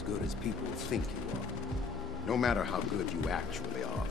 as good as people think you are. No matter how good you actually are.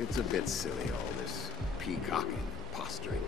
It's a bit silly, all this peacocking, posturing.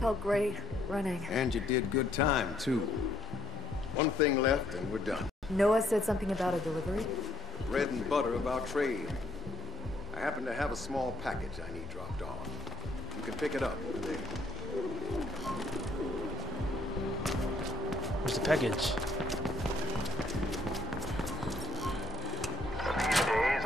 Felt great running. And you did good time, too. One thing left and we're done. Noah said something about a delivery? Bread and butter of our trade. I happen to have a small package I need dropped off. You can pick it up over there. Where's the package?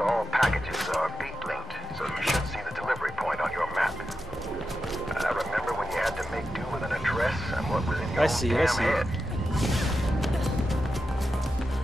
All packages are beat linked, so you should see the delivery point on your map. I remember when you had to make do with an address and what was in your I see, I see. head.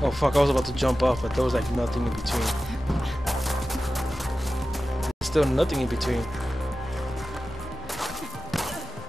Oh fuck, I was about to jump off, but there was like nothing in between. There's still nothing in between.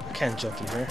I can't jump in here.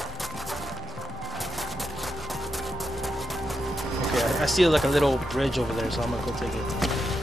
Okay, I, I see like a little bridge over there, so I'm gonna go take it.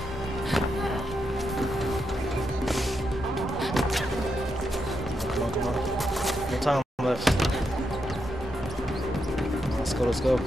Let's go.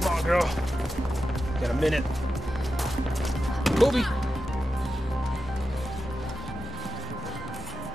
Come on, girl. Got a minute. Kobe.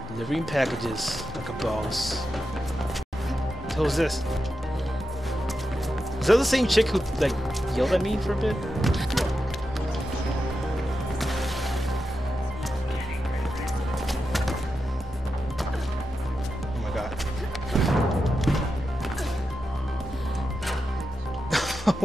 Delivering packages like a boss. Who's this? Is that the same chick who like yelled at me for a bit?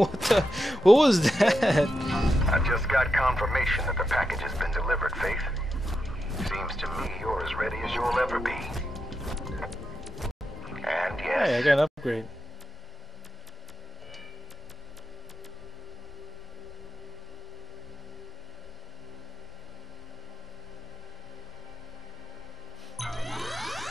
What the? What was that? I just got confirmation that the package has been delivered, Faith. Seems to me you're as ready as you'll ever be. And yes, Hey, I got an upgrade.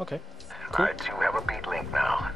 Okay. Cool. I too have a beat link now.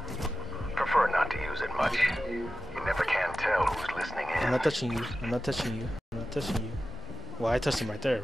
I prefer not to use it much. You never can tell who's listening in. I'm not touching you. I'm not touching you. I'm not touching you. Well, I touched him right there.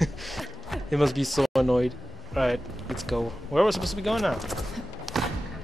he must be so annoyed. Alright, let's go. Where are we supposed to be going now?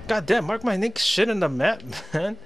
God damn, mark my next shit in the map, man.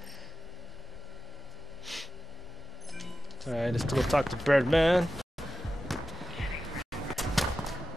Alright, let's go talk to Birdman.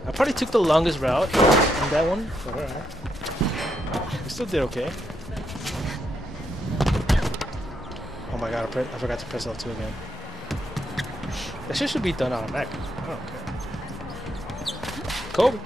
I probably took the longest route on that one, but alright. We still did okay. Oh my god, I, I forgot to press L2 again. That shit should be done on a Mac. I don't care. Kobe!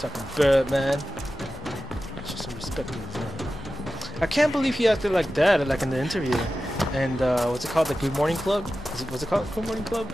Talking Birdman. Show some respect to his. I can't believe he acted like that, like in the interview. And uh, what's it called? The Good Morning Club? Is it, what's it called? Good Morning Club?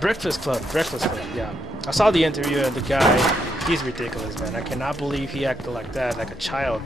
Breakfast Club. Breakfast Club, yeah. I saw the interview and the guy, he's ridiculous, man. I cannot believe he acted like that, like a child.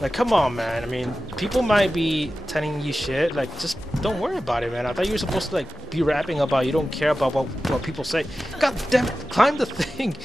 Like, come on, man. I mean, people might be telling you shit. Like, just don't worry about it, man. I thought you were supposed to, like, be rapping about you don't care about what, what people say. God damn it, climb the thing.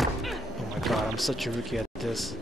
Oh my god, I'm such a rookie at this.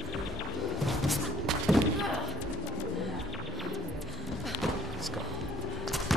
Let's go.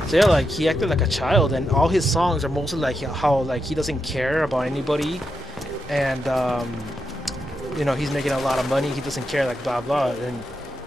So yeah, like he acted like a child, and all his songs are mostly like how like he doesn't care about anybody, and um, you know he's making a lot of money. He doesn't care, like blah blah, and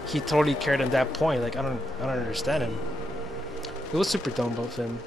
he totally cared at that point. Like I don't, I don't understand him. It was super dumb of him,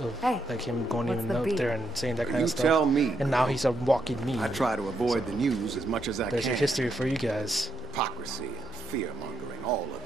of Hey, like him going what's even the up beat? there and saying that kind You of stuff. tell me. And now he's a walking meme. I try to avoid the news as much as I can. There's can. your history for you guys. Hypocrisy and fear mongering, all of it.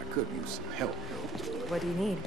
I could use some help, though. What do you need?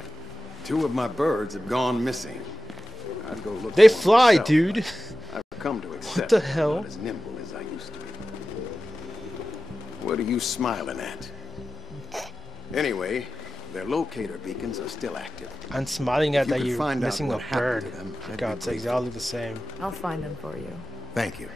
Two of my birds have gone missing. I'd go look. They for 'em fly, myself, dude. but I've come to accept. the I'm hell? Not as nimble as I used to be. What are you smiling at? Anyway, their locator beacons are still active. I'm smiling at you that you're find missing a what happened bird. to them, For God's sakes, they all look the same. I'll find them for you. Thank you.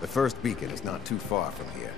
The first beacon is not too far from here.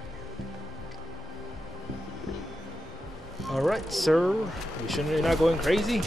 All right, sir. You sure you're not going crazy?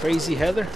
Crazy Heather.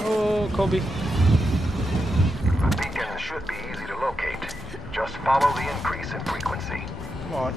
Oh, Kobe. The beacon should be easy to locate. Just follow the increase in frequency. Come on.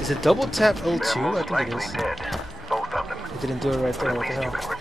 Is it double tap They're O2? I think it is. dead. Both of them. I didn't do it right there. What the hell?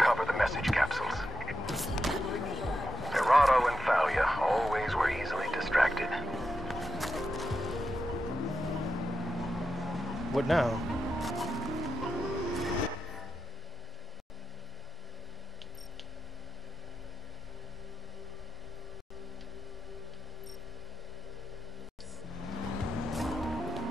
Right now.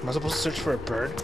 Am I supposed to search for a bird?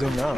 Doing now?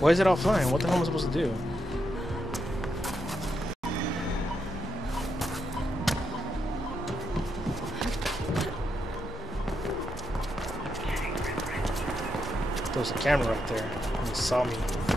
Why is it offline? What the hell am I supposed to do? There was a camera right there. And he saw me.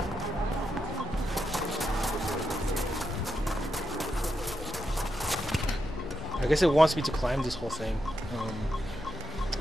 I guess it wants me to climb this whole thing. Um,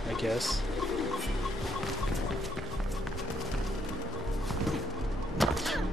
I guess.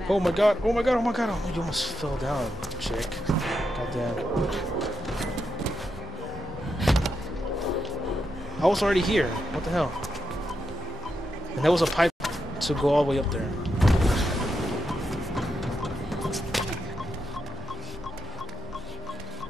Oh my god, oh my god, oh my god, oh, you almost fell down, chick. God damn. I was already here. What the hell? And there was a pipe to go all the way up there.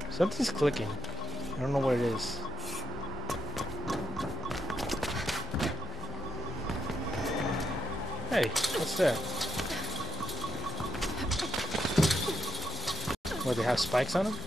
Something's clicking. I don't know where it is. Hey, what's that? What, they have spikes on them?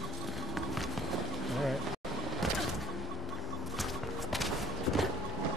Alright.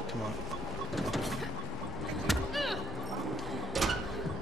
Come on.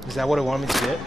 Is that what it wanted me to get?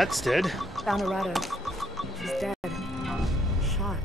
That's dead. Found Arado. He's dead. Shot.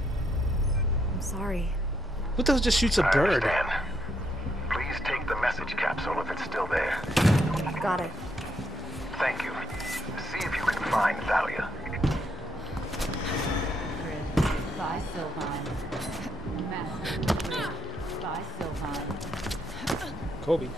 I'm sorry. Who the hell just shoots a I bird? understand. Please take the message capsule if it's still there. Got it. Thank you. See if you can find Thalia. By Sylvine. Master. By Sylvine. Kobe.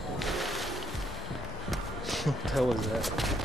what the hell was that?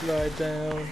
Slide down.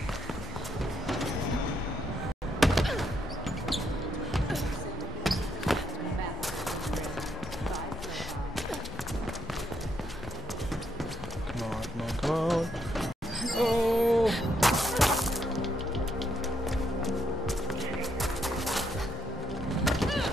Oh!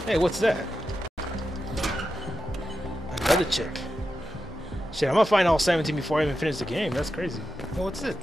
Hey, what's that? Another chick. Shit, I'm gonna find all 17 before I even finish the game. That's crazy. What's it?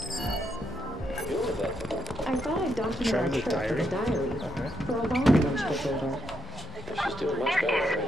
I thought I'd document our Traveler's trip diary. with a diary. Okay. For a long when she gets. She's doing much better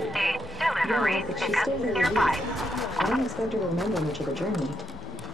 already. Yeah, but she's still very weak. I don't expect her to remember much of the journey.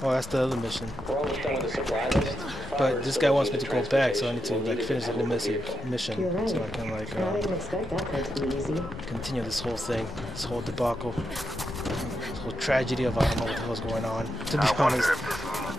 Oh, that's the other mission. We're almost done with the supply list. But this guy wants me to go back, so I need to like finish the whole mission, mission right. so I can like I uh, didn't expect that to be easy. continue this whole thing, this whole debacle, this whole tragedy of I don't know what the hell's going on. To be honest,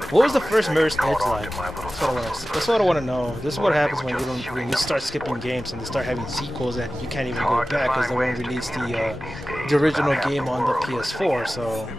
if this means the what was the first Mirror's Edge like? to my little That's what I wanna, That's what I want to know. This is what happens when you don't, when you start skipping games and they start having sequels and you can't even go back because they won't release the uh, the original game on the the world listening PS4. So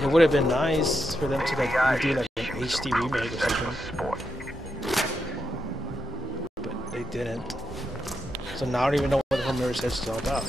it would have been nice for them to like do like an HD remake or something. but they didn't. So now I don't even know what the hell Mirror's Edge is all about.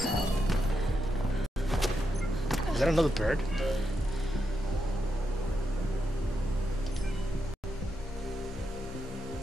Is that another bird?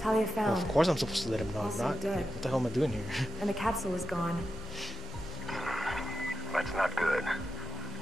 Talia Well, of course I'm supposed to let him know. I'm not. dead. What the hell am I doing here? And the capsule was gone. That's not good.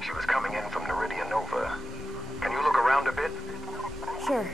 She was coming in from Neridia Nova. Can you look around a bit? Sure.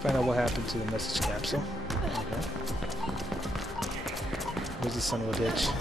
Find out what happened to the message capsule. Okay. Where's the son of a bitch?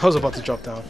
I was about to drop down.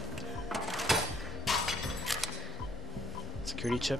security chip.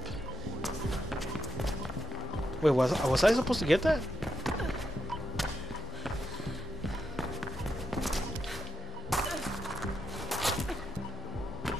Wait, was was I supposed to get that?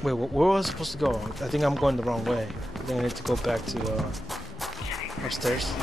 Wait, wh- where was I supposed to go? I think I'm going the wrong way. I think I need to go back to uh, upstairs.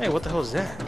Hey, what the hell is that?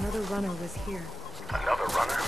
Another runner was here. Another runner?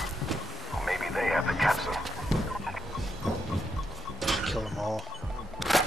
Well, maybe they have the capsule. Kill them all.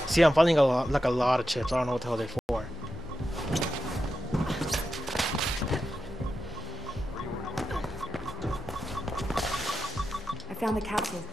See, I'm finding a lot, like a lot of chips. I don't know what the hell they're for. I found the capsule.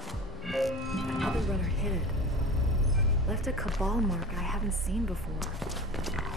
Another runner hid it. Left a cabal mark I haven't seen before.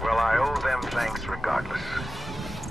Well, I owe them thanks regardless.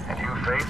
And you, Faith?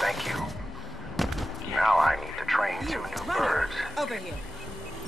Thank you. Now I need to train two new birds. Over here.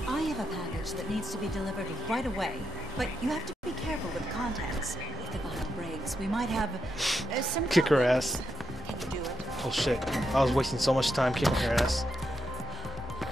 I have a package that needs to be delivered right away, but you have to be careful with contents. If the bottle breaks, we might have uh, some. Kick her ass. Can you do it? Oh shit. I was wasting so much time kicking her ass.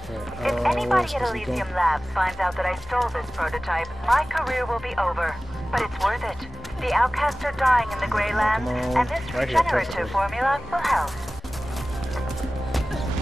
Alright, If uh, where am I anybody at supposed to be going? Elysium Labs finds out that I stole this prototype, my career will be over. But it's worth it. The outcasts are dying in the Greylands, Come on. and this regenerative formula will help.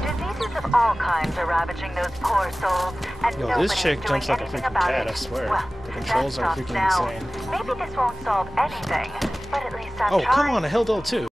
Diseases of all kinds are ravaging those poor souls, and Yo, this chick jumps like a freaking cat. I swear. Well, The controls are freaking now. insane. Maybe this won't solve anything, but at least I'm Oh, trying. come on, a Helldoll too.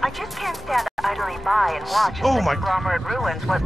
I just can't stand idly by and watch Oh my- conglomerate ruins what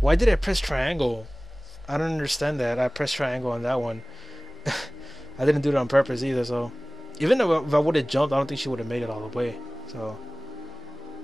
Why did I press triangle? I don't understand that. I pressed triangle on that one. I didn't do it on purpose either, so... Even though if I would have jumped, I don't think she would have made it all the way. So...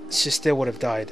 She still would have died.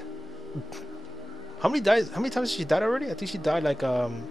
How many dies? How many times has she died already? I think she died like, um...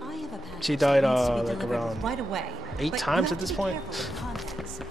I have a She died, uh, like around right away, eight but times at this point. careful with contents. So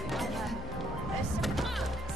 we might have, some problems.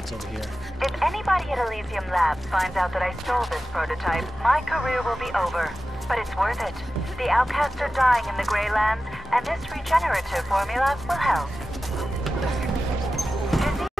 It's over here. If anybody at Elysium Labs finds out that I stole this prototype, my career will be over. But it's worth it. The outcasts are dying in the Greylands, and this regenerative formula will help.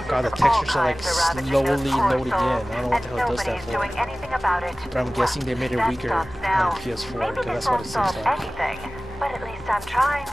God, the Diseases of all textures are like kinds ravaging those slowly loading in. I don't know what the hell does that for. Doing anything about it. But I'm guessing they made it That weaker on PS4, because that's what it seems like. anything, but at least I'm trying.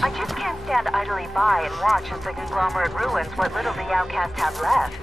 I just can't stand idly by and watch as the conglomerate ruins what little the outcasts have left.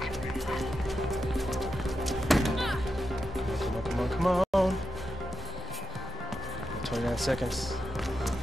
Come on, come on, come on. 29 seconds.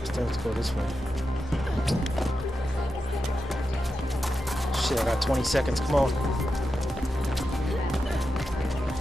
Still have to go this way. Shit, I got 20 seconds. Come on.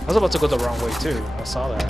I was about to go the wrong way too. I saw that.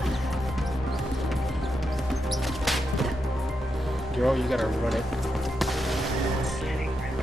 Girl, you gotta run it.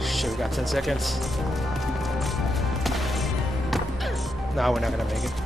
Shit, we got 10 seconds. Nah, we're not gonna make it.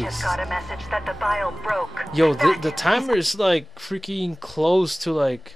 Just got a message that the vial broke. Yo, the, the timer is like freaking close to like.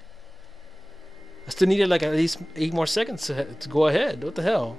I still needed like at least eight more seconds to, to go ahead. What the hell?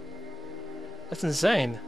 That's insane.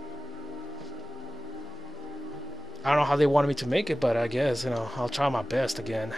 I don't know how they wanted me to make it, but I guess, you know, I'll try my best again.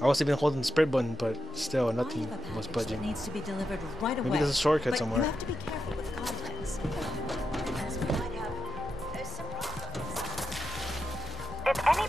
I was even holding the sprint button, but still, nothing was package that budging. needs to be delivered right Maybe there's a shortcut but somewhere.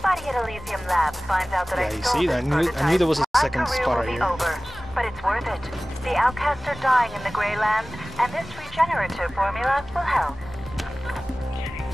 Anybody at Elysium Labs finds out that Yeah, I you see, I knew- I knew there was a my second career spot right here. over. But it's worth it. The outcasts are dying in the Greylands, and this regenerative formula will help.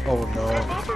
Oh no.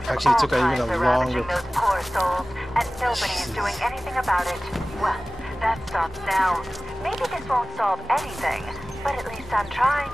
Actually, it took a, even a longer. those poor souls, and nobody is doing anything about it. Well, that stops now. Maybe this won't solve anything, but at least I'm trying.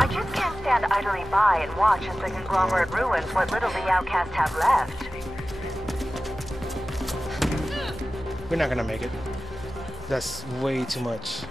I just can't stand idly by and watch as the conglomerate ruins what little the outcasts have left. We're not gonna make it. That's way too much.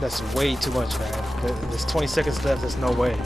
That's way too much, man. There's 20 seconds left. There's no way.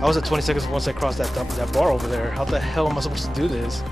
I was at 20 seconds once I crossed that that bar over there. How the hell am I supposed to do this?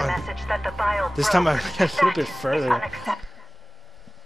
On. message that the bile This time I got a little bit further.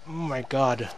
Oh my god.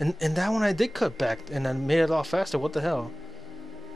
And and that one I did cut back and I made it a lot faster. What the hell?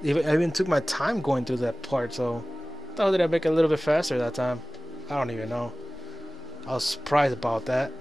Even I even took my time going through that part, so how did I make it a little bit faster that time? I don't even know. I was surprised about that.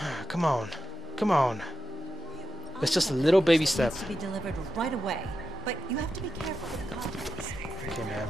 Come on. Come on. It's just a little baby step. To be delivered right away, but you have to be careful with the contents. Okay, man.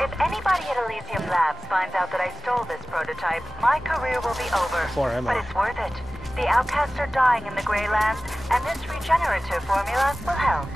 If anybody at Elysium Labs finds out that I stole this prototype, my career will be over. But it's worth it. The outcasts are dying in the Grey Lands, and this regenerative formula will help.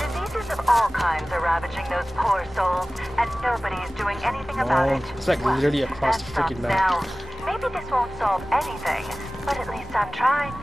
Diseases of all kinds are ravaging those poor souls, and nobody's doing anything oh, about Oh, it. it's like literally across the freaking map. Now. Maybe this won't solve anything, but at least I'm trying.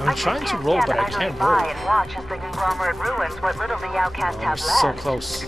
I'm trying to roll, but I can't roll. and watch as the conglomerate ruins what little the outcasts Oh, have so close.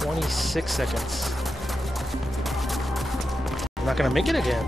Twenty-six seconds. I'm not gonna make it again.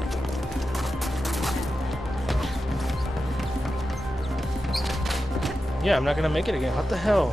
Yeah, I'm not gonna make it again. What the hell?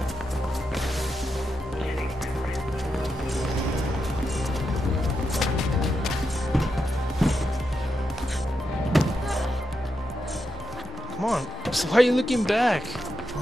Come why are you looking back?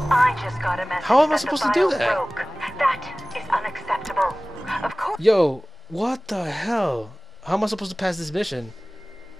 I just got a message How am I supposed to do that? Broke. That is unacceptable. Of course. Yo, what the hell? How am I supposed to pass this mission?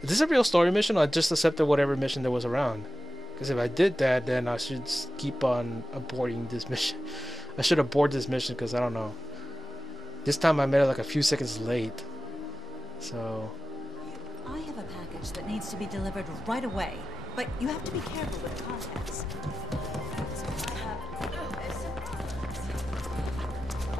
Is this a real story mission or I just accepted whatever mission there was around? Because if I did that, then I should keep on aborting this mission. I should abort this mission because I don't know. This time I made it like a few seconds late. So, I have a package that needs to be delivered right away, but you have to be careful with the contents.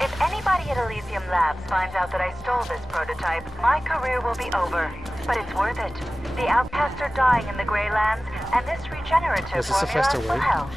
If anybody at Elysium Labs finds out that I stole this prototype, my career will be over. But it's worth it. The outcasts are dying in the Greylands, and this regenerative Was this a formula faster will way? help.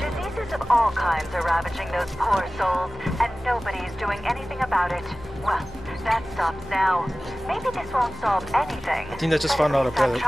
Diseases of all kinds are ravaging those poor souls, and nobody's doing anything about it. Well, that stops now. Maybe this won't solve anything. I think I just found out a better,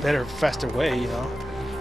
better, faster way, you know?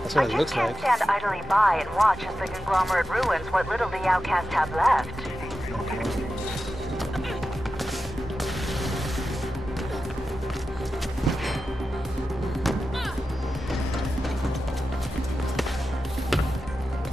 That's what I it just looks can't like. stand idly by and watch as the conglomerate ruins what little the outcasts have left.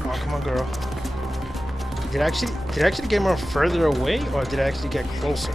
Come on, come on, girl. Did I actually did I actually get more further away or did I actually get closer?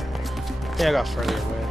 I think I got further away.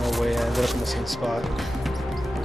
No way, I ended up in the same spot.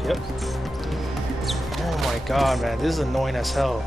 Yep. Oh my god, man, this is annoying as hell.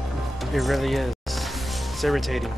It really is. It's irritating.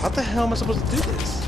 How the hell am I supposed to do this?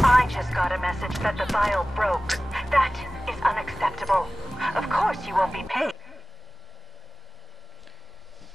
I just got a message that the vial broke. That is unacceptable. Of course you won't be paid.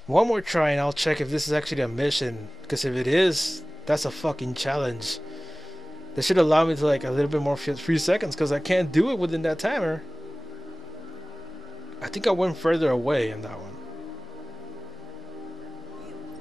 One more try and I'll check if this is actually a mission. Because if it is, that's a fucking challenge. They should allow me to like a little bit more few seconds because I can't do it within that timer. I think I went further away in that one.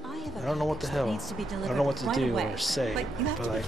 I, don't know what the hell. needs to be I don't know what to right do away, or say, But but like-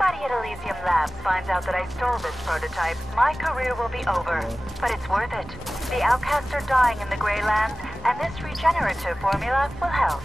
anybody at Elysium Labs finds out that I stole this prototype, my career will be over. But it's worth it. The outcasts are dying in the Greylands, and this regenerative formula will help.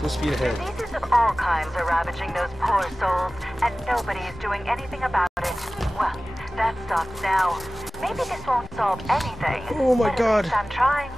Full speed ahead. Diseases of all kinds are ravaging those poor souls, and nobody's doing anything about it. Well, that stops now. Maybe this won't solve anything. Oh my God. I'm trying.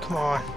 Come on.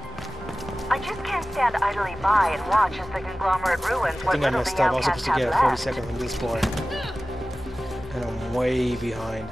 I just can't stand idly by and watch as the conglomerate ruins I what think I messed up. I was supposed to get 40 left. seconds on this boy. And I'm way behind.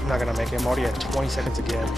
I'm not gonna make it. I'm already at 20 seconds again.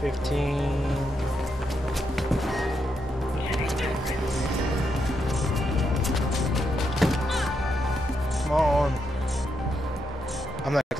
Fifteen.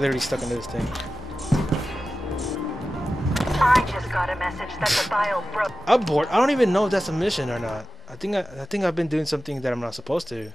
Literally stuck in this thing. I just got a message that the vial broke. Abort. I don't even know if that's a mission or not. I think I, I think I've been doing something that I'm not supposed to.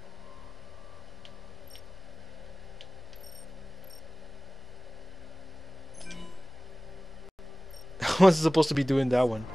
I wasn't supposed to be doing that one.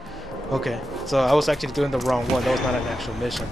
Okay, so I was actually doing the wrong one. That was not an actual mission.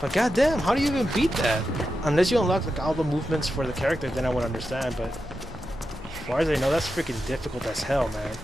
But goddamn, how do you even beat that? Unless you unlock like all the movements for the character, then I would understand. But as far as I know, that's freaking difficult as hell, man.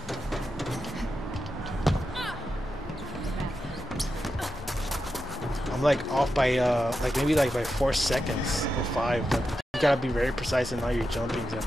I'm like off by uh like maybe like by four seconds or five. But you gotta be very precise in all your jumpings. And,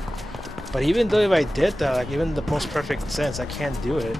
but even though if I did that, like even the most perfect sense, I can't do it.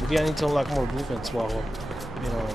Maybe I need to unlock more movements while you know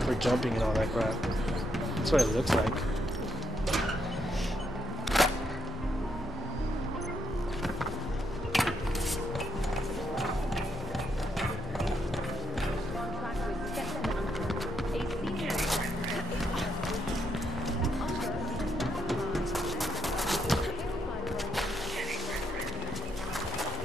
for jumping and all that crap. That's what it looks like.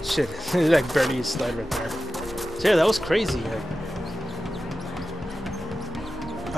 Shit, it like barely slide right there. So yeah, that was crazy. Like,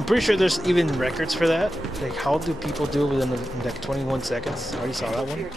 pretty sure there's even records for that. Like, how do people do it within like 21 seconds? I already saw that one.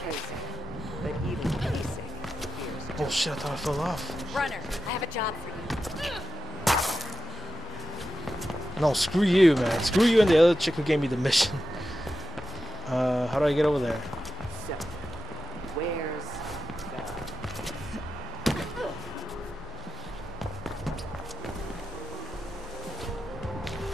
Oh shit, I thought I fell off. Runner, I have a job for you. No, screw you, man. Screw you and the other chick who gave me the mission. Uh, how do I get over there?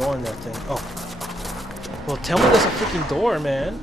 Go in that thing. Oh. Well, tell me there's a freaking door, man.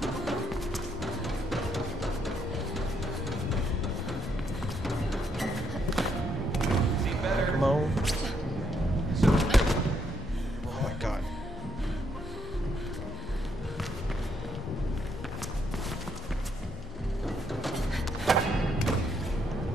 Come on. Oh my god.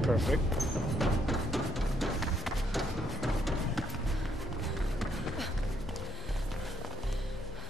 Perfect.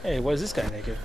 Hey, why is this guy naked?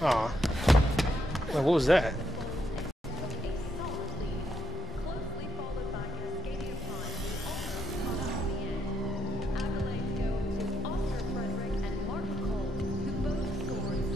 Aw. What was that?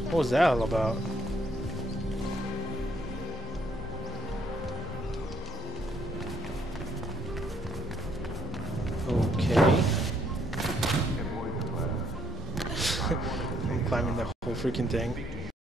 What was that all about? Freaking thing.